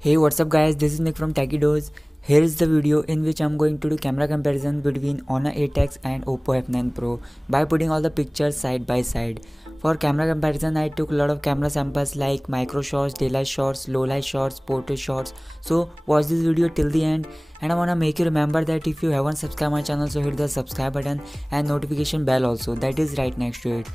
Hey what's up guys this is Nick from Techy Dose. Here is the video in which I'm going to do camera comparison between Honor 8X and Oppo F9 Pro by putting all the pictures side by side. For camera comparison I took a lot of camera samples like micro shots, daylight shots, low light shots, portrait shots. So watch this video till the end and I wanna make you remember that if you haven't subscribed my channel so hit the subscribe button and notification bell also that is right next to it.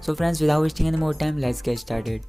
So friends without wasting any more time let's get started.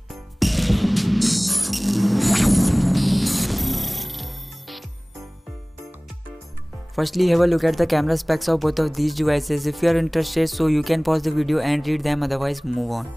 Firstly have a look at the camera specs of both of these devices if you are interested so you can pause the video and read them otherwise move on.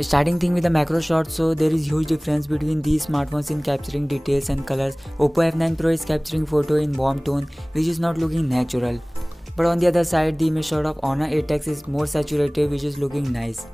Starting thing with the macro shot so there is huge difference between these smartphones in capturing details and colors. Oppo F9 Pro is capturing photo in warm tone which is not looking natural. But on the other side the image shot of Honor 8X is more saturated which is looking nice.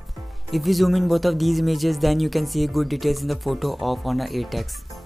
If we zoom in both of these images then you can see good details in the photo of Honor 8X.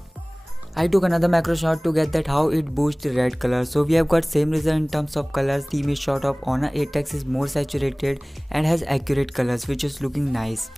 I took another macro shot to get that how it boosts the red color. So we have got same result in terms of colors. The image shot of Honor 8X is more saturated and has accurate colors which is looking nice.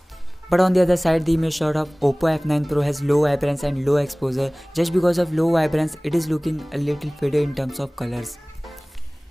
But on the other side, the image shot of Oppo F9 Pro has low vibrance and low exposure. Just because of low vibrance, it is looking a little faded in terms of colors.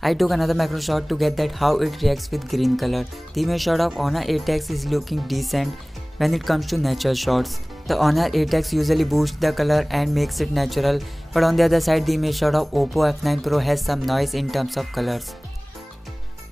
I took another macro shot to get that how it reacts with green color. The image shot of Honor 8X is looking decent when it comes to natural shots. The Honor 8X usually boosts the color and makes it natural, but on the other side the image shot of Oppo F9 Pro has some noise in terms of colors.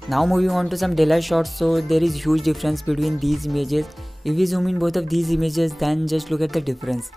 Now moving on to some daylight shots, so there is huge difference between these images. If we zoom in both of these images then just look at the difference.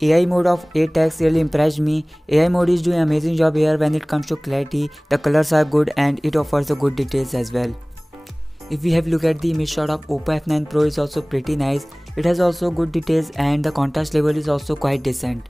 AI mode of 8x really impressed me. AI mode is doing amazing job here when it comes to clarity, the colors are good and it offers the good details as well. If we have look at the image shot of Oppo F9 Pro is also pretty nice. It has also good details and the contrast level is also quite decent.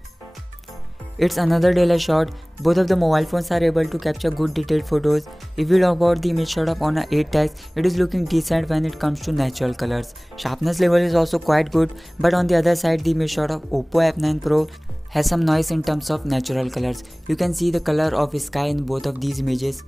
It's another daylight shot. Both of the mobile phones are able to capture good detailed photos. If we talk about the image shot of Honor 8X, it is looking decent when it comes to natural colors. Sharpness level is also quite good, but on the other side, the image shot of Oppo F9 Pro has some noise in terms of natural colors. You can see the color of sky in both of these images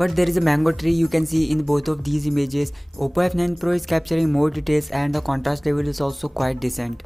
but there is a mango tree you can see in both of these images. Oppo F9 Pro is capturing more details and the contrast level is also quite decent.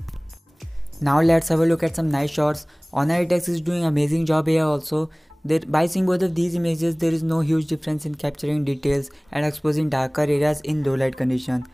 Now let's have a look at some nice shots. Honor 8X is doing amazing job here also. There, by seeing both of these images, there is no huge difference in capturing details and exposing darker areas in low light condition.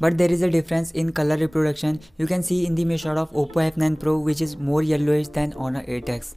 But there is a difference in color reproduction. You can see in the image shot of Oppo F9 Pro which is more yellowish than Honor 8X.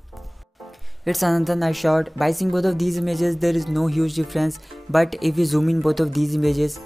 It's another nice shot. By seeing both of these images, there is no huge difference. But if we zoom in both of these images,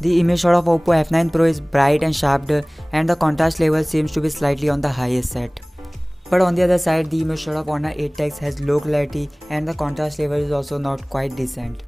the image shot of Oppo F9 Pro is bright and sharp and the contrast level seems to be slightly on the highest set. But on the other side, the image shot of Honor 8X has low clarity and the contrast level is also not quite decent.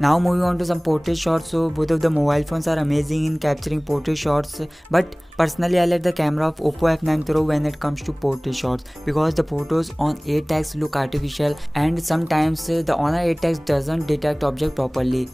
Now moving on to some portrait shots. So both of the mobile phones are amazing in capturing portrait shots. But personally I like the camera of Oppo F9 Pro when it comes to portrait shots because the photos on 8x look artificial and sometimes uh, the Honor 8x doesn't detect object properly.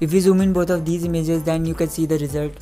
If we zoom in both of these images then you can see the result.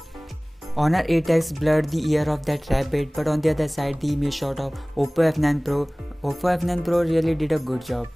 Honor 8x blurred the ear of that rabbit but on the other side the image shot of Oppo F9 Pro. Oppo F9 Pro really did a good job.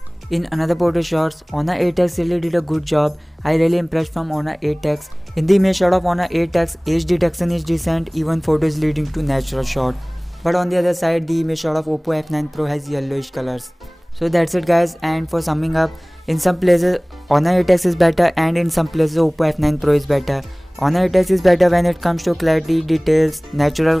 In another portrait shots, Honor 8X really did a good job. I really impressed from Honor 8X. In the image shot of Honor 8X, age detection is decent, even photos leading to natural shot. But on the other side, the image shot of Oppo F9 Pro has yellowish colors. So that's it guys and for summing up, in some places Honor 8X is better and in some places Oppo F9 Pro is better. Honor 8X is better when it comes to clarity, details, natural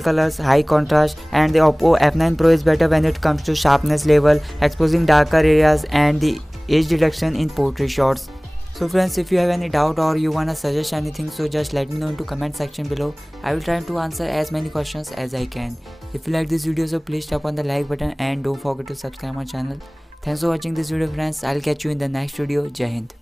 colors, high contrast and the Oppo F9 Pro is better when it comes to sharpness level, exposing darker areas and the age detection in portrait shots. So friends if you have any doubt or you wanna suggest anything so just let me know into comment section below. I will try to answer as many questions as I can. If you like this video so please tap on the like button and don't forget to subscribe my channel. Thanks for watching this video friends. I'll catch you in the next video. Jai Hind.